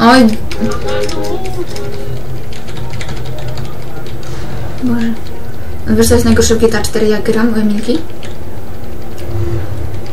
Oj. Boże. Wiesz co jest najgorsze w GTA 4 jak gram u Emilki?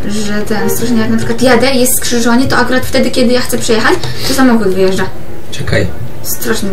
Że ten strasznie jak na przykład jadę i jest skrzyżowanie, to akurat wtedy kiedy ja chcę przejechać, to samochód wyjeżdża. Czekaj. Strasznie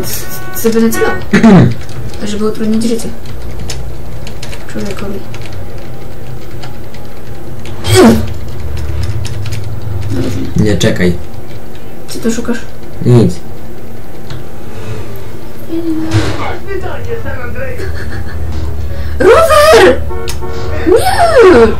sobie będę celował. Żeby utrudnić życie. Człowiekowi. Nie, czekaj. Co tu szukasz? Nic. Rower! Nie!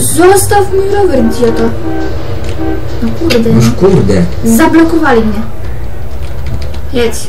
Zostaw mój rower, idioto. No kurde, Już no. kurde. Zablokowali mnie. Jedź.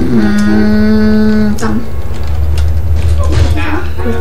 Mm, tam.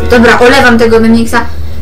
Dobra, olewam tego Memixa.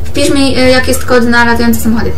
Wpisz mi, y, jak jest kod na latające samochody.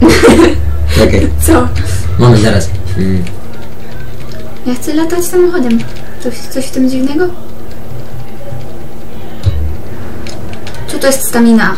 Czekaj. Co? Moment, zaraz. Mm. Ja chcę latać samochodem. Coś, coś w tym dziwnego? Co to jest stamina?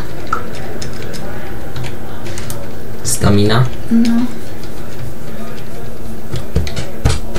Stamina? No.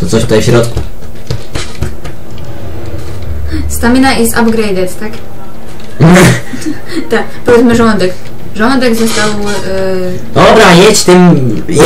To coś tutaj w środku. Stamina is upgraded, tak? Tak, powiedzmy żołądek. Żołądek został... Yy... Dobra, jedź tym... Jedź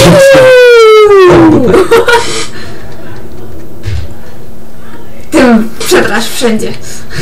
Tym przetrasz wszędzie.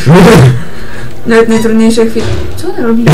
Nawet najtrudniejsze chwile. Co on robi?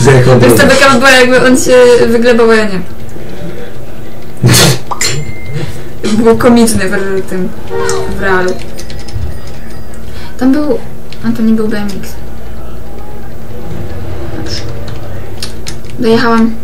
Zerknął To jest to beka była jakby on się wyglebał, a ja nie. Było komiczne w tym w realu. Tam był... A to nie był BMX. Dojechałam.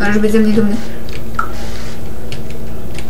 Możesz być ze mnie dumny.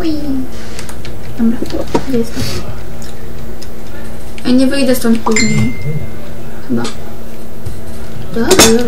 Ui. Dobra, gdzie jestem? Ej, nie wyjdę stąd później. Chyba. Dobra, dobra.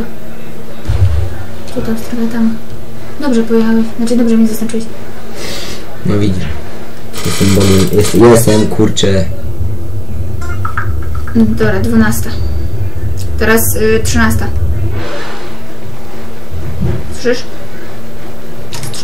Tu tam stronę tam. Dobrze pojechałeś. Znaczy dobrze mnie zaznaczyłeś. No widzisz. Jestem bogiem. Jest, jestem, kurczę. No, Dobra, 12. Teraz y, 13.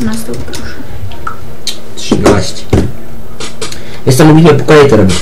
13 proszę. 13. Jest to mówimy po kolei to robić.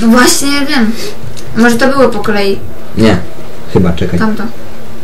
No właśnie, wiem. Może to było po kolei. Nie. Chyba, czekaj. Tamto.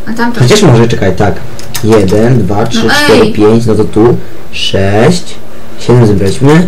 A tamto. Chociaż może, czekaj, tak. 1, 2, 3, No 4, ej. 5, no to tu 6, 7 zebraliśmy.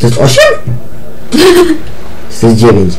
To jest 8? To jest 9.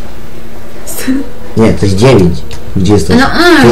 Nie, to jest 9. Gdzie jest to? No.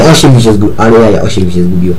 To 8 mi się zgubiło, ale ja 8 mi się zgubiło.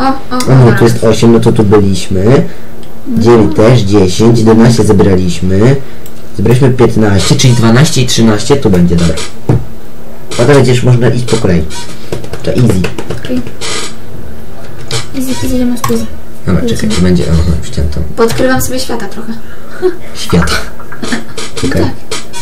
O, o, dobra. tu jest 8, no to tu byliśmy. 9 też, 10, 11 zebraliśmy. Zebraliśmy 15, czyli 12 i 13 tu będzie, dobra. Teraz już można iść po kolei. To easy. Okej. Easy, easy, easy. Dobra, czekaj, tu będzie, aha, wcięto. Podkrywam sobie świata trochę. Świata. Czekaj. tak.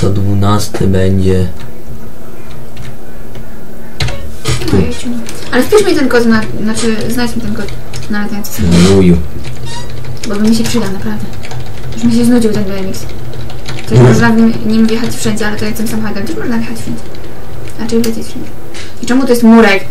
To 12 będzie. Ojejciu. Ale wpisz mi ten kod na... Znaczy, znajdź mi ten kod na latający samochód. Bo by mi się przyda, naprawdę. Już mi się znudził ten BMX. Też Mhm. można nim, wjechać wszędzie, ale to jak tym samochodem też można wjechać wszędzie. Znaczy wlecieć wszędzie. I czemu to jest murek?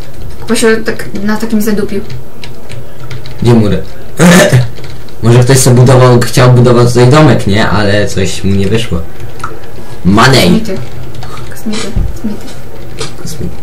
Się tak na takim zadupił. Gdzie mury? Może ktoś sobie budował, chciał budować tutaj domek, nie? Ale coś mu nie wyszło. Money! Kosmity. Kosmity. Kosmity.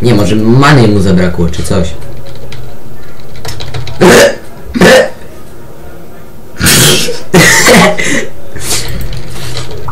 Nie, może money mu zabrakło, czy coś.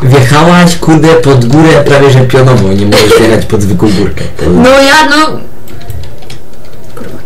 Wjechałaś, kurde, pod górę prawie że pionowo, nie możesz jechać pod zwykłą górkę. No ja, no...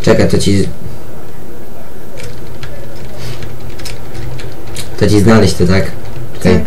Czekaj, to ci... To ci znaleźć to, tak? Tak.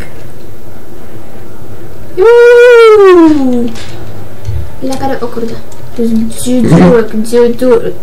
Juuu. Ile parę... O kurde. To jest dziurek, dziurek.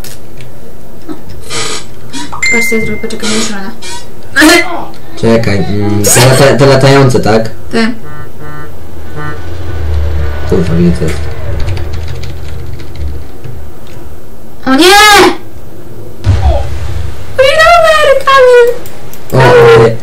Patrzcie, ja zrobię, poczekaj, nie szalona. Czekaj, mm, te, lata, te latające, tak? Ty. Kurwa, to jest? O nie! Mój rower, Kamil! O, nie.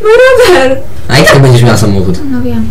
Mój rower! A jak to będziesz miała samochód? No wiem.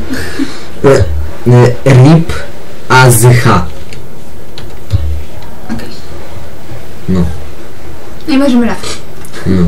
y, RIP AZH. Okej. No, No i możemy latać. no.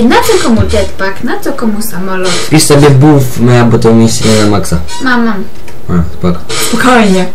I na co komu jetpack, na co komu samolot? Wpisz sobie buff, no, bo to mieści na maksa. Mam, mam. A, spoko. Spokojnie.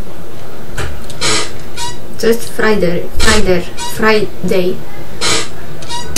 To jest Friday. Friday. Friday.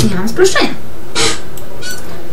Nie mam sproszczenia.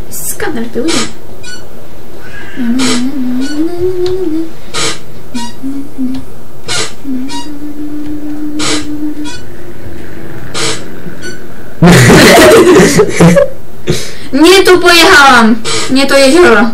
Skandal był, nie. Tu pojechałam! Nie to jezioro!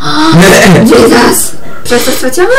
Jesus! Przez to straciłam.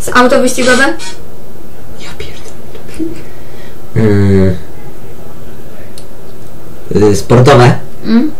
Z auto wyścigowe? Ja pierdolę. Yy, y, sportowe? Mm?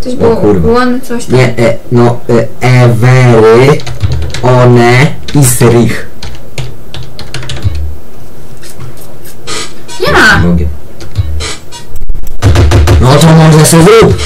Coś było kurwa. łon, coś tam. Nie, e, no, e, Ewery, one, Isrich. Nie Bogiem. No to może sobie zrób.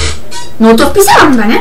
No to wpisałam go, nie?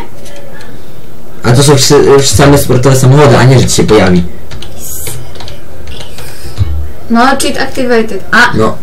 A to są wszy- same sportowe samochody, a nie, że ci się pojawi. No, cheat activated. A, No.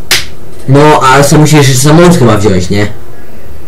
No, ale sam musisz jeszcze samochód chyba wziąć, nie?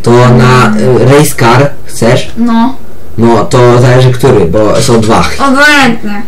To na y, race car chcesz? no. No to zależy który, bo są dwa. Obojętnie.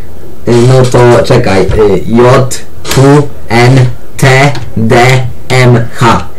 Y, No to czekaj. y, J, Q, N, T, D, M, H.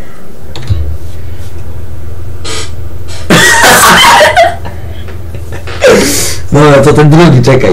No to ten drugi, czekaj.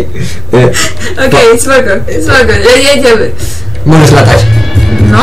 Y, Okej, spoko, spoko, je- jedziemy. Możesz latać. No.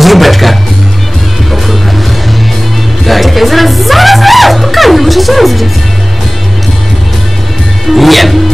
Zrób beczkę. O kurwa. Tak. Czekaj, zaraz, zaraz, zaraz, spokojnie, muszę się rozgrzeć. Nie.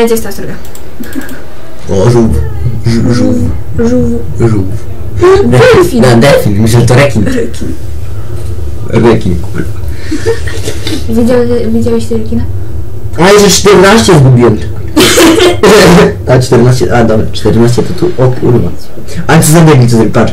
E, gdzie jest ta struga? O, żółw. Żółw. Żółw. Żółw. Delfin. No, delfin. Myślę, że to rekin. Rekin. Rekin, kurwa. Widziałeś, widziałeś te rekina? A jeszcze 14 zgubiłem. a 14, a dobra, 14 to tu, o kurwa. A co za biegli, co zrobi, patrz.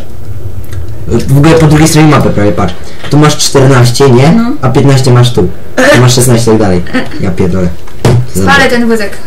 W ogóle po drugiej stronie mapy prawie patrz. Tu masz 14, nie? No. A 15 masz tu. Tu masz 16 tak dalej. Ja pierdolę. Spalę ten wózek.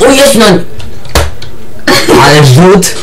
O jest no! Ale rzut!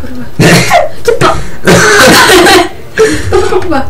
Kurwa. Typa! Kurwa.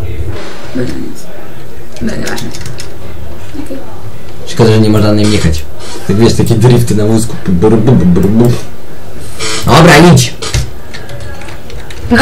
Dobra, nic. No, nieważne. Okej. Szkoda, że nie można na nim jechać. Tak wiesz, takie drifty na wózku. Bur, bur, bur, bur. Dobra, idź! No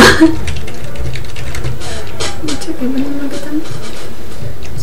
czekaj, bo nie mogę tam...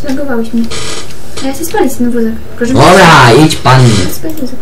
Zlogowałeś mnie. Ja chcę spalić ten wózek. Proszę Dobra, idź pan. Spalić wózek.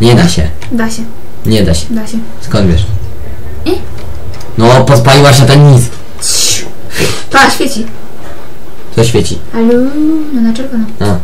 Nie da się. Da się, Nie da się. da się. Skąd wiesz? I? No, podpaliła się ten nic. Pa, świeci. To świeci. Halo, no na czerwono. A.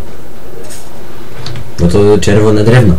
Bo to czerwone drewno.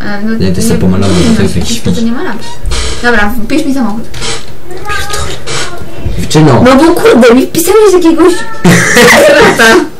A, no, Nie, to jest pomalowane, to jest jakiś To, to nie ma lampy. Dobra, wpisz mi samochód. Dziewczyno. No bo kurde, mi wpisałeś jakiegoś... Rata.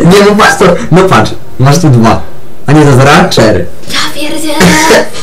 Nie, no patrz to. No patrz. Masz tu dwa. A nie, to jest Ratcher. Ja pierdzielę.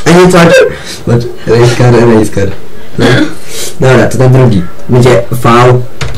A nie, patrz. Patrz. Rejskar, rejskar. No. Dobra, to ten drugi. Będzie V,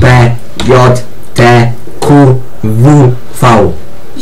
P, J, T, Q, W, V.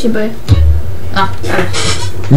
się boję. A, dobra.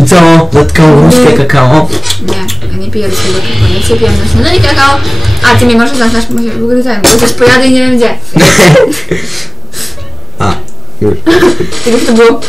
I co? Zatkał różkę kakao. Nie, ja nie piję tego kakao. Nie chcę piję na śniadanie kakao. A ty mnie może znasz, bo się w ogóle ten, bo też pojadę i nie wiem gdzie. Już. Tylko to było.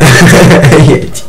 Jedź.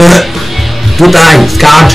Tutaj, skacz!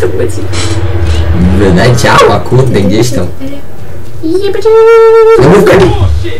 Co było ci? Wyleciała, kurde, gdzieś tam.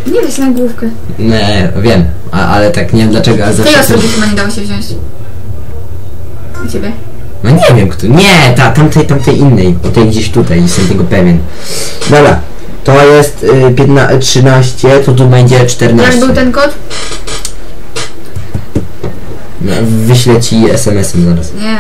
Nie się na główkę. Nie, wiem, a, ale tak nie wiem dlaczego, ale Tej zawsze... osoby chyba nie dało się wziąć. U ciebie. No nie wiem kto. Nie, ta, tamtej, tamtej innej. O tej gdzieś tutaj, jestem tego pewien. Dobra, to jest y, 15, 13, to tu będzie 14. Jak był ten kod? No, Wyślę ci SMS-em zaraz. Nie.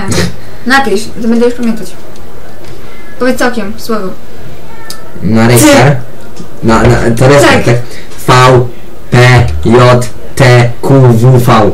Napisz, to będę już pamiętać. Powiedz całkiem, słowo. Na rejestr? Na, na, to rejestr, Tak. tak. V, P, J, T, Q, W, V.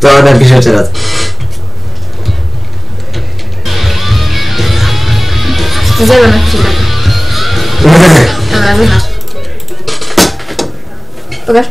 To napiszę jeszcze raz. Zero napisz tak. Dobra. Pokaż.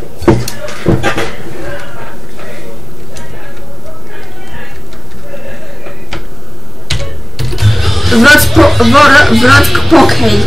Wrot po... Wor, wrot pokej.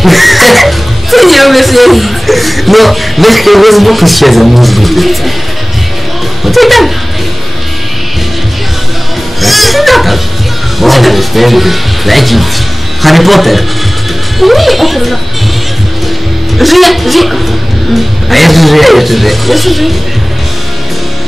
Ty nie umiesz jeździć. No, weź chyba z boku siedzę mózgu. No to i tak. Tak. O, to jest piękny. Leci. Harry Potter. Ui, o kurwa. Żyje, żyje. A jeszcze żyje, jeszcze żyje. Jeszcze żyje.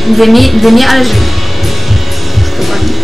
Dymie, dymie, ale. Dokładnie.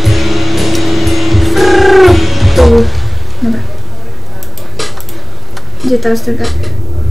Gdzie teraz ten gaz?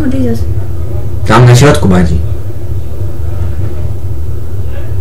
O Jesus. Tam na środku bardziej.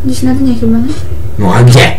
Gdzieś na dnie chyba, nie? No a gdzie?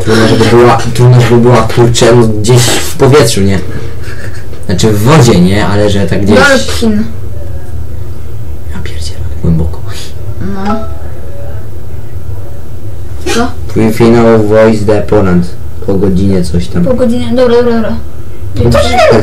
Trudno, żeby była, trudno, żeby była kurczę no, gdzieś w powietrzu, nie? Znaczy w wodzie, nie? Ale że tak gdzieś... Dolphin. Ja pierdzielę, głęboko. No. Co? Twój finał Voice the Poland. Po godzinie coś tam. Pół godziny. Dobra, dobra, dobra. No to tak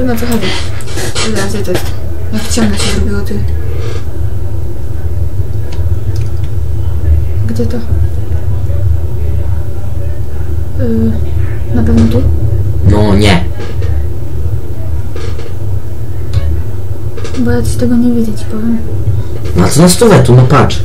Wiem o co chodzi. Dobra, gdzie to jest? Jak ciemno się zrobiło, ty. Gdzie to? Yy, na pewno tu? No nie. Bo ja ci tego nie widzę, ci powiem. No co na stówę tu, no patrz.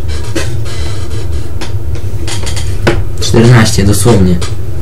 14 dosłownie.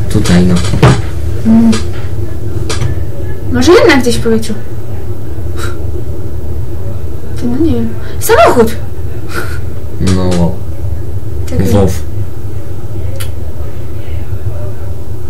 Tutaj no. Może jednak gdzieś w powietrzu. Ty, no nie wiem. Samochód! No. Czekaj. WoW.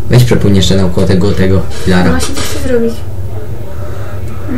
Weź przepłyń jeszcze naokoło tego, tego No filara. właśnie, co chcę zrobić?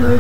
Lol.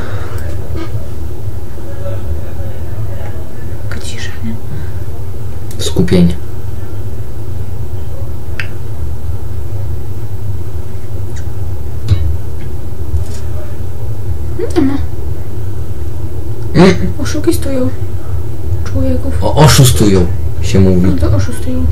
Jaka cisza, nie? Skupienie. Nie ma. Mm. Oszukistują. Człowieków. O, oszustują się mówi. No to oszustują.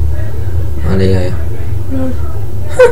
Ale ja. Lol.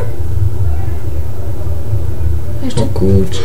Jeszcze O kurczę.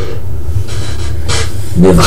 Bywa.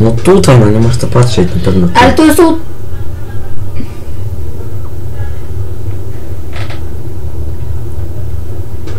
No tutaj, no nie masz co patrzeć na pewno. Ale to są...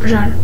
Żal.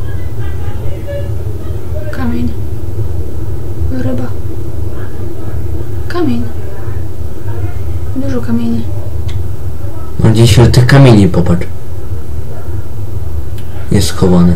Schowane.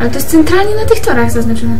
Ale to jest centralnie na tych torach zaznaczone.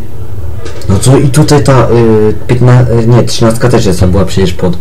No co i tutaj ta y, 15, y, nie, 13 też jest, a była przecież pod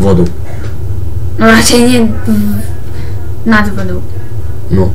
wodą. No raczej nie nad wodą. No.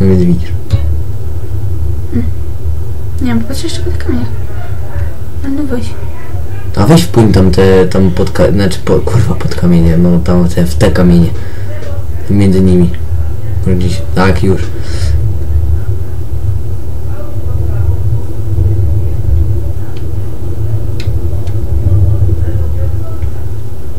No więc widzisz. Nie wiem, popatrz jeszcze po tych kamieniach. A no weź. A weź wpłyń tam te, tam pod, ka- znaczy po, kurwa pod kamienie, no tam te, w te kamienie. Między nimi. Gdzieś, tak już.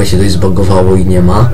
No my się coś zbagowało i nie ma.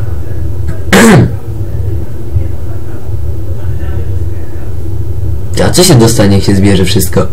A co się dostanie, jak się zbierze wszystko?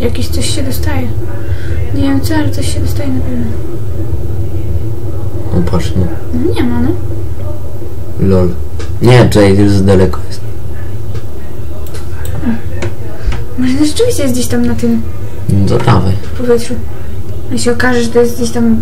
Jakieś coś się dostaje. Nie wiem co, ale coś się dostaje na pewno. No patrz, no. No nie ma, no. Lol. Nie, tutaj już za daleko jest. Może to rzeczywiście jest gdzieś tam na tym No to dawaj. powietrzu. A się okaże, że to jest gdzieś tam,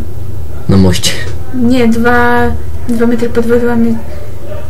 Na moście. Nie, dwa, dwa metry pod wodą, a my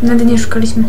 na dnie szukaliśmy.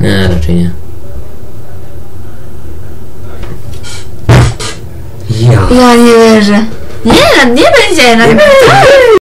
Nie, raczej nie. Ja. Ja nie wierzę. Nie, nie będzie, na